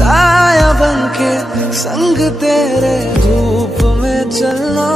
साया बन के संग तेरे धूप में चलना।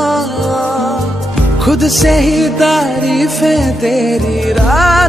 खुद से ही तारीफें तेरी रात